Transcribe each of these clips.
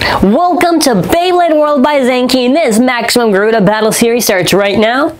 Welcome to Beyblade World by Zankye. This Maximum Garuda Battle Series starts right now.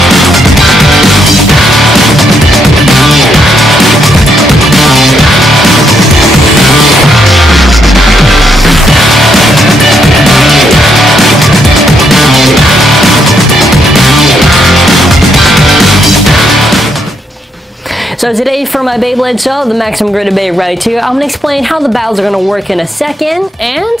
So today for my Beyblade show, the Maximum Garuda Bay right here, I'm going to explain how the battles are going to work in a second, and...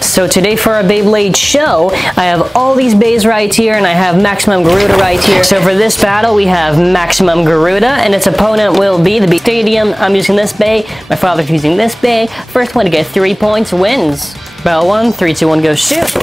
So today for our Beyblade show, I have all these bays right here, and I have Maximum Garuda right here. So for this battle, we have Maximum Garuda, and its opponent will be the B Stadium. I'm using this bay, my father's using this bay. First one to get three points wins. Battle one, three, two, one, go shoot.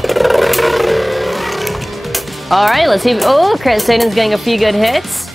Alright, let's see. Oh, Kreis Satan's getting a few good hits.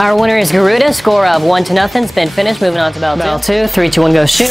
Our winner is Garuda, score of 1 to nothing, spin finish, moving on to battle, battle 2. 3, 2, 1, go shoot.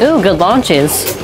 Ooh, good launches.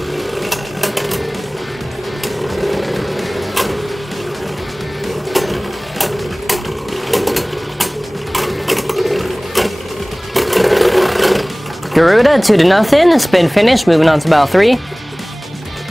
Garuda, 2 to nothing, spin finish, moving on to battle 3.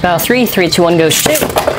Battle 3, 3, 2, 1, go shoot.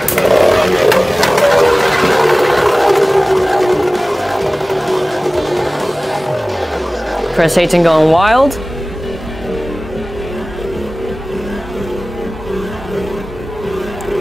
Kreis Satan going wild.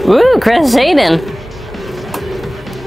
Woo, Kreis Satan.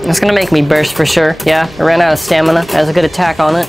That's gonna make me burst for sure. Yeah, I ran out of stamina. That was a good attack on it.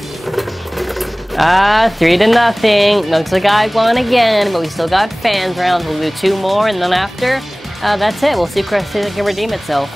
Ah, three to nothing. Looks like I won again, but we still got fans rounds. We'll do two more, and then after, uh, that's it. We'll see if Hayden can redeem itself.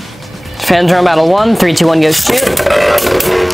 Fans round battle one. Three, two, one, go shoot.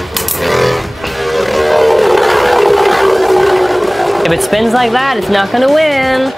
If it spins like that, it's not gonna win.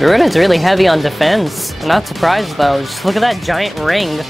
Garuda's really heavy on defense. I'm not surprised though. Just look at that giant ring.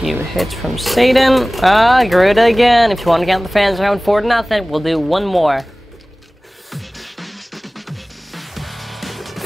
Few hits from Satan. Ah, Garuda again. If you want to count the fans around four to nothing, we'll do one more.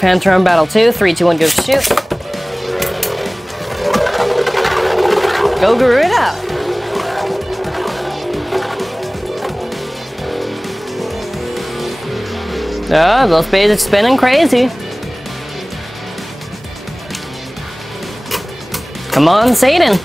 Fans battle two. Three, two, one, go shoot. Go Garuda! Oh, those bays are spinning crazy. Come on, Satan.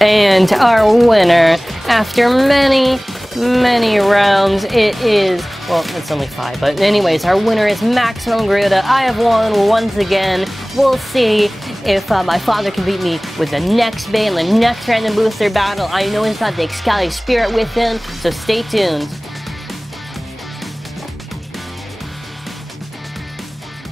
And our winner, after many, many rounds, it is well, it's only five, but anyways, our winner is Maximum Garuda. I have won once again. We'll see if uh, my father can beat me with the next bay and the next random booster battle. I know he's got the Excalibur spirit with him, so stay tuned.